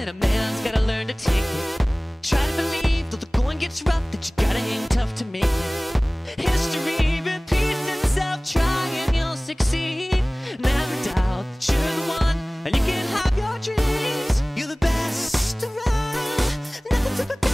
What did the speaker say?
and a man's gotta learn to take it. Try to believe, though the going gets rough, that you gotta hang tough to make it. History repeats itself, try and you'll succeed. Never doubt that you're the one, and you can have your dreams. You're the best around, nothing to prepare.